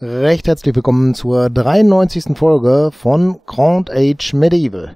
Recht herzlich willkommen zur 93. Folge von Grand Age Medieval.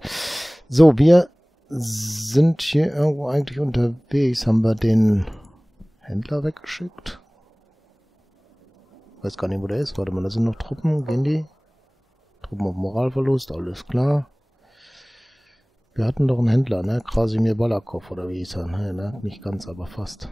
So, wir sind hier irgendwo eigentlich unterwegs. Haben wir den Händler weggeschickt? Weiß gar nicht, wo der ist. Warte mal, da sind noch Truppen. Gehen die? Truppen auf Moralverlust, alles klar. Wir hatten doch einen Händler, ne? Krasimir Balakov, oder wie hieß er? Ne? Nicht ganz, aber fast.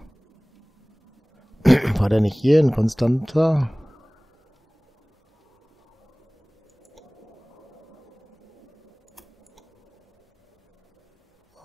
War der nicht hier in Konstanta?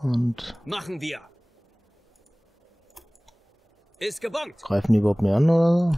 Und Machen wir. Ist gebongt. greifen die überhaupt nicht an, oder so?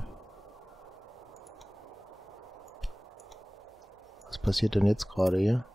Was passiert denn jetzt gerade hier?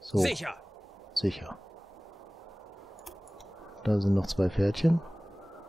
So, Sicher. sicher. Da sind noch zwei Pferdchen.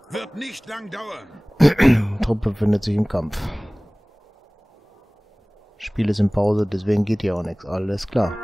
Wird nicht lang dauern. Truppe befindet sich im Kampf. Spiel ist in Pause, deswegen geht hier auch nichts. Alles klar.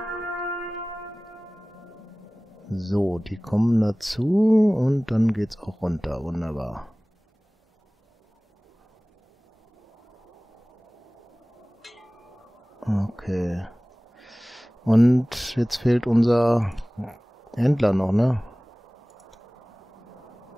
So, die kommen dazu und dann geht's auch runter. Wunderbar. Okay. Und jetzt fehlt unser Händler noch, ne?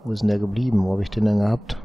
Wo ist denn der geblieben? Wo habe ich den denn gehabt?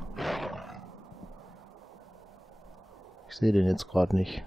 Ich sehe den jetzt gerade nicht.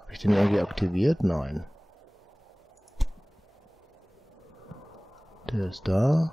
Habe ich den irgendwie aktiviert? Nein. Der ist da.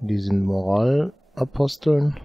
Die sind Moralaposteln.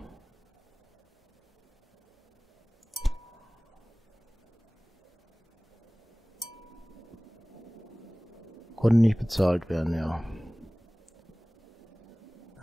Konnten nicht bezahlt werden, ja.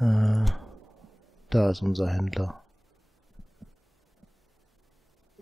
Äh, da ist unser Händler.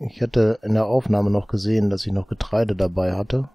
Ich hatte in der Aufnahme noch gesehen, dass ich noch Getreide dabei hatte.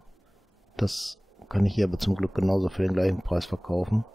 Das kann ich hier aber zum Glück genauso für den gleichen Preis verkaufen.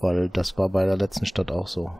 Weil das war bei der letzten Stadt auch so.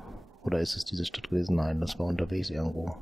Oder ist es diese Stadt gewesen? Nein, das war unterwegs irgendwo.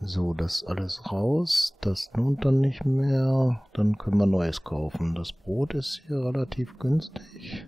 So, das alles raus. Das lohnt dann nicht mehr. Dann können wir Neues kaufen. Das Brot ist hier relativ günstig.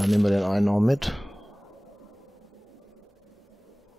Dann nehmen wir den einen auch mit.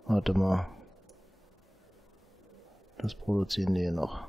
Warte mal. Das produzieren die hier noch.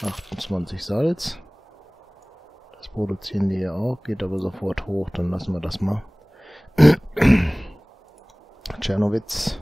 28 Salz. Das produzieren die ja auch, geht aber sofort hoch, dann lassen wir das mal. Tschernowitz.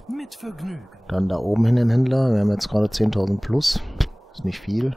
Dann da oben hin den Händler. Wir haben jetzt gerade 10.000 plus. Ist nicht viel.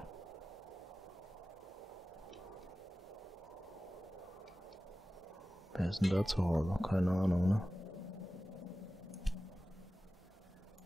Wer ist denn da zu Hause? Keine Ahnung, ne?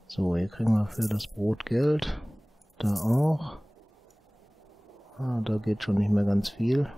So, hier kriegen wir für das Brot Geld. Da auch. Ah, da geht schon nicht mehr ganz viel.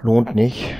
Lohnt nicht.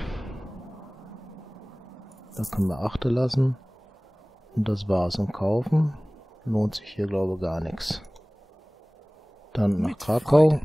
Da können wir achte lassen. Und das war's. Und kaufen lohnt sich hier, glaube ich, gar nichts. Dann nach Krakau.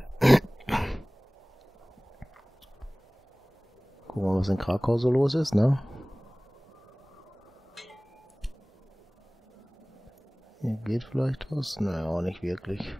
Gucken wir, was in Krakau so los ist, ne? Hier geht vielleicht was? Naja, auch nicht wirklich.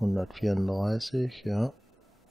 134, ja.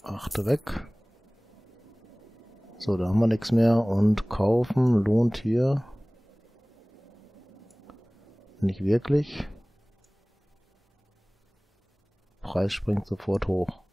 Achte weg. So, da haben wir nichts mehr. Und kaufen lohnt hier nicht wirklich. Preis springt sofort hoch.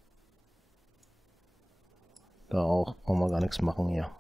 Da auch. Brauchen wir gar nichts machen hier.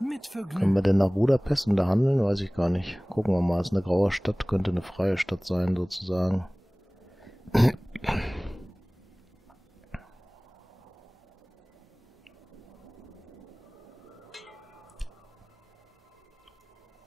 Mit Können wir denn nach Budapest und da handeln? Weiß ich gar nicht. Gucken wir mal. Ist eine graue Stadt, könnte eine freie Stadt sein, sozusagen.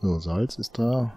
So, Salz ist da.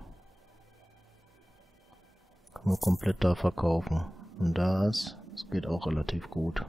Können wir komplett da verkaufen. Und das, das geht auch relativ gut.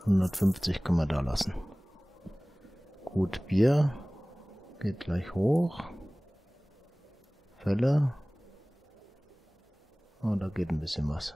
150 können wir da lassen. Gut, Bier geht gleich hoch. Fälle. Oh, da geht ein bisschen was.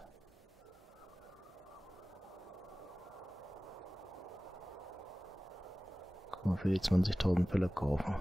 Kann man für die 20.000 Pelle kaufen.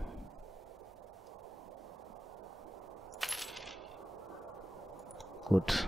Gut,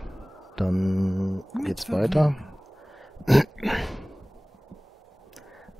dann geht's weiter.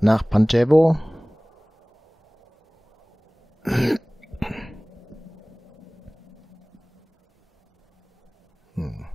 Nach Panchevo. Hm.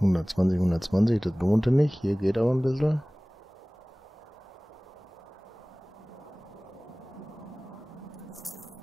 Hundertzwanzig, hundertzwanzig, das lohnte nicht. Hier geht aber ein bisschen.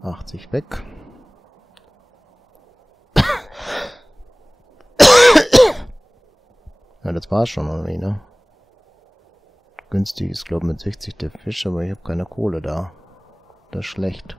Achtzig weg. ja, das war's schon irgendwie, ne? Günstig ist, glaube mit 60 der Fisch, aber ich habe keine Kohle da. Das ist schlecht.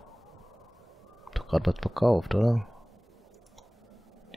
Doch gerade was verkauft, oder?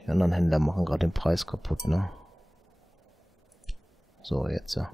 Die anderen Händler machen gerade den Preis kaputt, ne? So, jetzt ja.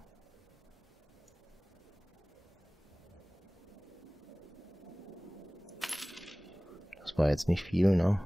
Das war jetzt nicht viel, ne?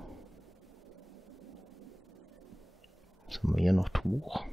Was haben wir hier noch? Tuch.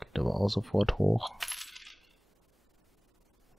Geht aber auch sofort hoch.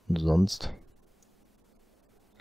Und sonst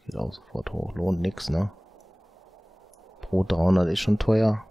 geht auch sofort hoch. Lohnt nix, ne? Pro 300 ist schon teuer.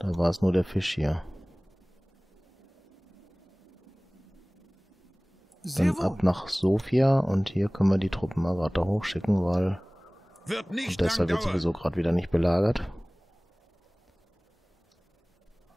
Da war es nur der Fisch hier. Dann ab nach Sofia und hier können wir die Truppen mal da hochschicken, weil Wird nicht Odessa lang wird sowieso gerade wieder nicht belagert.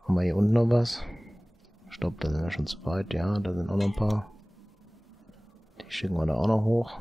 Haben wir hier unten noch was? Stopp, da sind wir schon zu weit. Ja, da sind auch noch ein paar. Die schicken wir da auch noch hoch.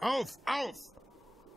Auf, auf!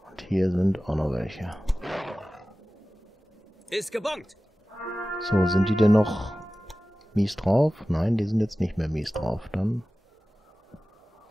Und hier sind auch noch welche. Ist gebongt. So, sind die denn noch mies drauf? Nein, die sind jetzt nicht mehr mies drauf. Dann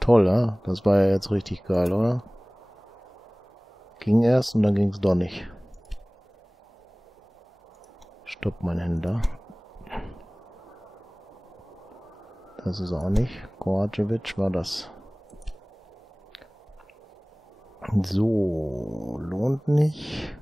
toll, ja? Das war ja jetzt richtig geil, oder? Ging erst und dann ging es doch nicht. Stopp, mein Händler. Das ist auch nicht. Gorjevic war das. So, lohnt nicht.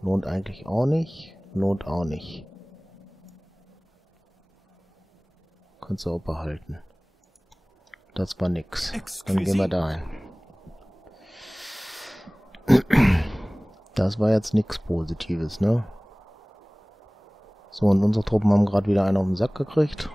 Lohnt eigentlich auch nicht. Lohnt auch nicht. Kannst du auch behalten. Das war nix. Dann gehen wir Exquisit. dahin. Das war jetzt nix Positives, ne? So, und unsere Truppen haben gerade wieder einen auf den Sack gekriegt.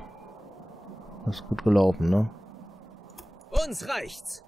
Das ist gut gelaufen, ne? Uns reicht's.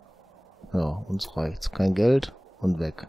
Ja, uns reicht's. Kein Geld und weg.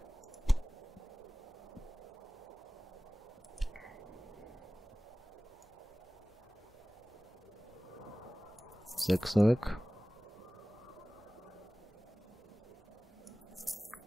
Sechste weg.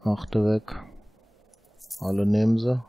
Achte weg. Alle nehmen sie.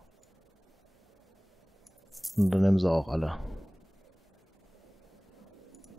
Und dann nehmen sie auch alle.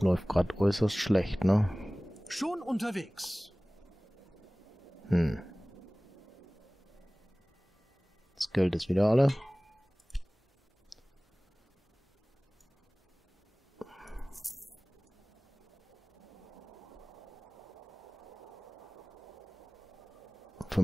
Läuft gerade äußerst schlecht, ne? Schon unterwegs. Hm. Das Geld ist wieder alle.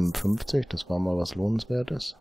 Fünfundfünfzig, das war mal was Lohnenswertes.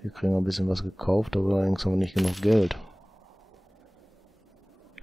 Hier kriegen wir ein bisschen was gekauft, aber allerdings haben wir nicht genug Geld.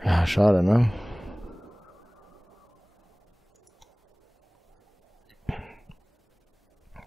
Ja, schade, ne?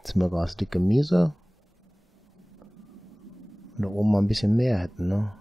Gerade dicke Miese. Wenn da oben mal ein bisschen mehr hätten, ne?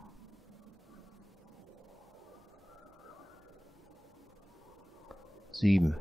Sieben.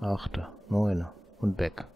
Achte. Neune. Und weg.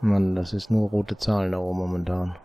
Mann, das ist nur rote Zahlen da oben momentan.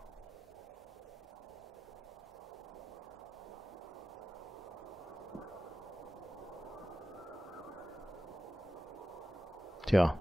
Tja.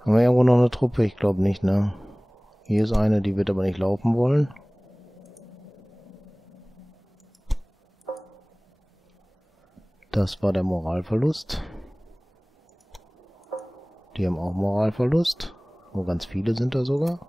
Haben wir irgendwo noch eine Truppe? Ich glaube nicht, ne? Hier ist eine, die wird aber nicht laufen wollen. Das war der Moralverlust. Die haben auch Moralverlust. Nur ganz viele sind da sogar.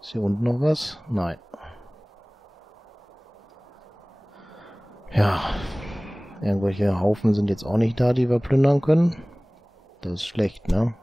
Ist hier unten noch was? Nein. Ja. Irgendwelche Haufen sind jetzt auch nicht da, die wir plündern können. Das ist schlecht, ne?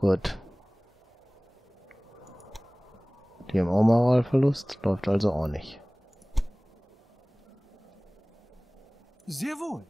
Gut. Die haben auch Moralverlust, läuft also auch nicht. Sehr wohl.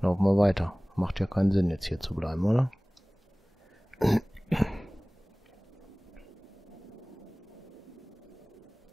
Laufen wir weiter. Macht ja keinen Sinn, jetzt hier zu bleiben, oder?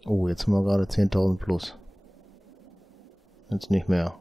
Oh, jetzt haben wir gerade 10.000 plus. Jetzt nicht mehr.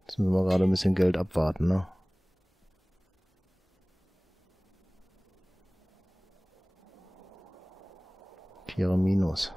Jetzt müssen wir gerade ein bisschen Geld abwarten, ne? Vierer Minus.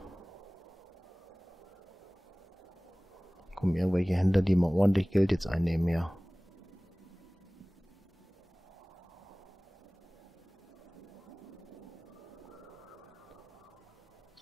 Kommen irgendwelche Händler, die mal ordentlich Geld jetzt einnehmen, ja.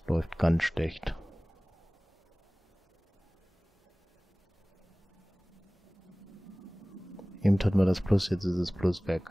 läuft ganz schlecht. Eben hatten wir das Plus, jetzt ist es Plus weg.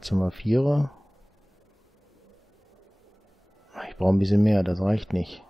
Wir Vierer. Ich brauche ein bisschen mehr, das reicht nicht.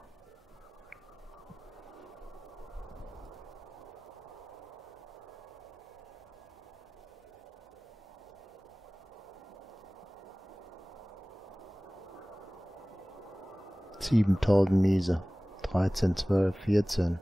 7000 Miese. 13, 12, 14.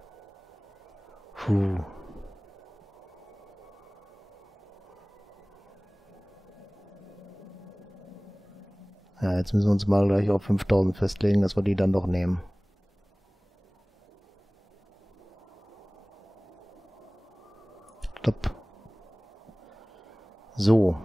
Puh. Ja, jetzt müssen wir uns mal gleich auf 5000 festlegen, dass wir die dann doch nehmen. Stopp. So.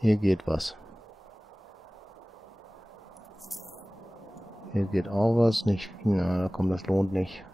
Hier geht was. Hier geht auch was. Nicht. Na, komm, das lohnt nicht.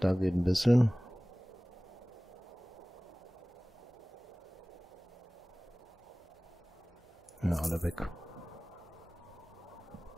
Da geht ein bisschen. Ja, alle weg.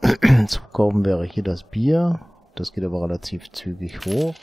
Zu kaufen wäre hier das Bier. Das geht aber relativ zügig hoch.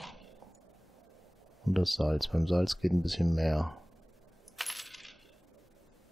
Und das Salz. Beim Salz geht ein bisschen mehr.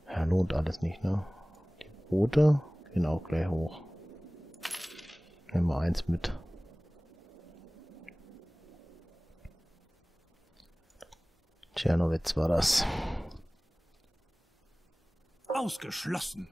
Ja, lohnt alles nicht, ne? Die Brote. Gehen auch gleich hoch. Nehmen wir eins mit. Tschernowitz war das. Ausgeschlossen.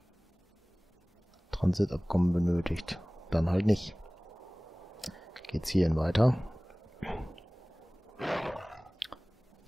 Transitabkommen benötigt. Dann halt nicht. Geht's hierhin weiter.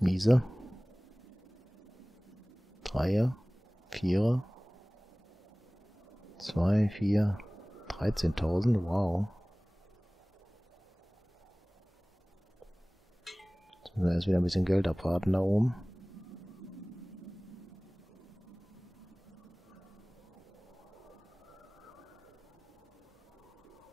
Miese. Dreier. Vierer. 2, 4, 13.000, wow. Jetzt müssen wir erst wieder ein bisschen Geld abwarten da oben.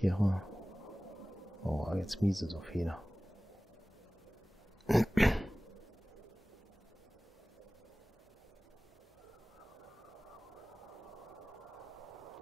Vierer. Oh, jetzt miese so viele.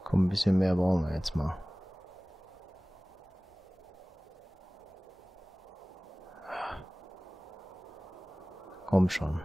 Komm, ein bisschen mehr brauchen wir jetzt mal. Komm schon.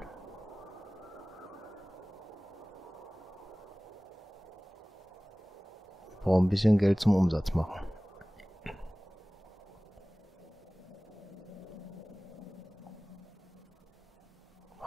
Ich brauche ein bisschen Geld zum Umsatz machen.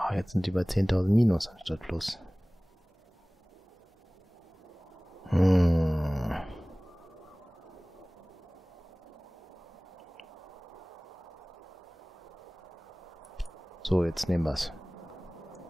Ah, jetzt sind die bei 10.000 Minus anstatt Plus. Hm. So, jetzt nehmen wir's.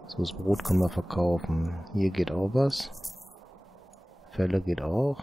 So, das Brot können wir verkaufen. Hier geht auch was. Felle geht auch.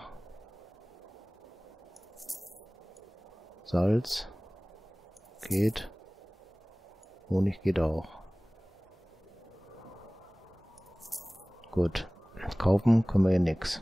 Salz geht. Honig geht auch. Gut. Kaufen können wir hier nichts.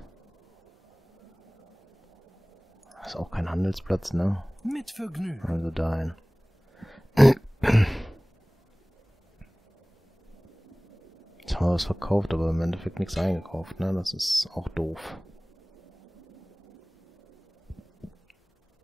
Ist auch kein Handelsplatz, ne? Mit Vergnügen. Also dahin. So, mal was verkauft, aber im Endeffekt nichts eingekauft, ne? Das ist auch doof.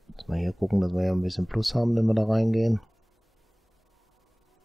Jetzt mal hier gucken, dass wir ja ein bisschen Plus haben, wenn wir da reingehen.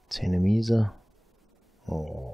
Zähne miese. Oh.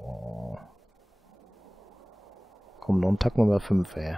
Komm, noch ein Tacken über 5, ey.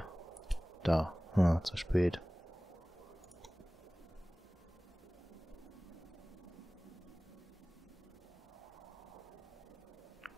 Da. Ah, zu spät.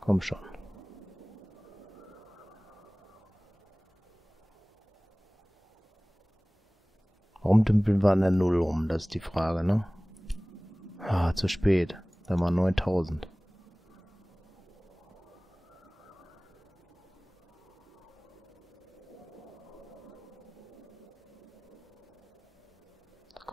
Komm schon. Warum dümpeln wir an der Null rum? Das ist die Frage, ne? Ah, zu spät. Da waren 9000.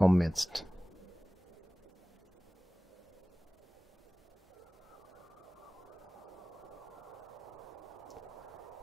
Komm jetzt.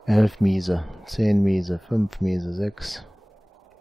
Elf Miese, zehn Miese, fünf Miese, sechs,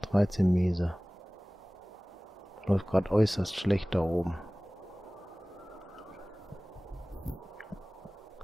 dreizehn Miese. Läuft gerade äußerst schlecht da oben.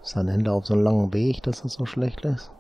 Ist ein Händler auf so einem langen Weg, dass das so schlecht ist?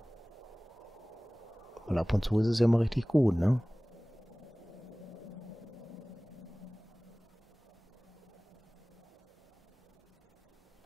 Weil ab und zu ist es ja mal richtig gut, ne?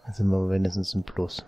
Dann sind wir wenigstens im Plus.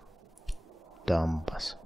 Da haben wir was.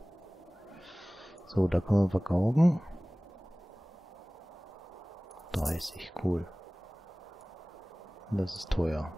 So, da können wir verkaufen. 30, cool. Das ist teuer.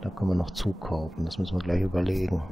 Da können wir noch zukaufen. Das müssen wir gleich überlegen.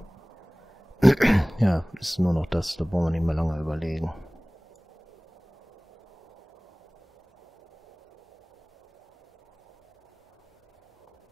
ja, ist nur noch das. Da brauchen wir nicht mehr lange überlegen.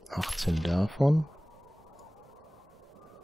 Achtzehn davon.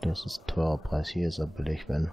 Das ist ein teurer Preis. Hier ist er billig, wenn.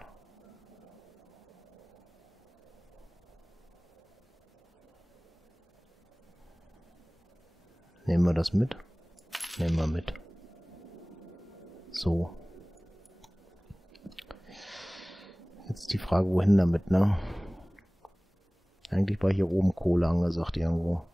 Nehmen wir das mit? Nehmen wir mit. So. Jetzt die Frage, wohin damit, ne? Eigentlich war hier oben Kohle angesagt irgendwo.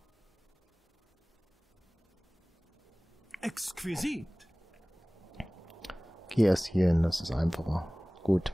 Exquisit. Geh erst hier hin, das ist einfacher. Gut.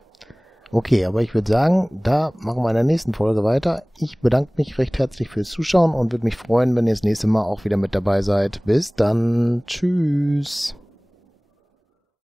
Okay, aber ich würde sagen, da machen wir in der nächsten Folge weiter. Ich bedanke mich recht herzlich fürs Zuschauen und würde mich freuen, wenn ihr das nächste Mal auch wieder mit dabei seid. Bis dann. Tschüss.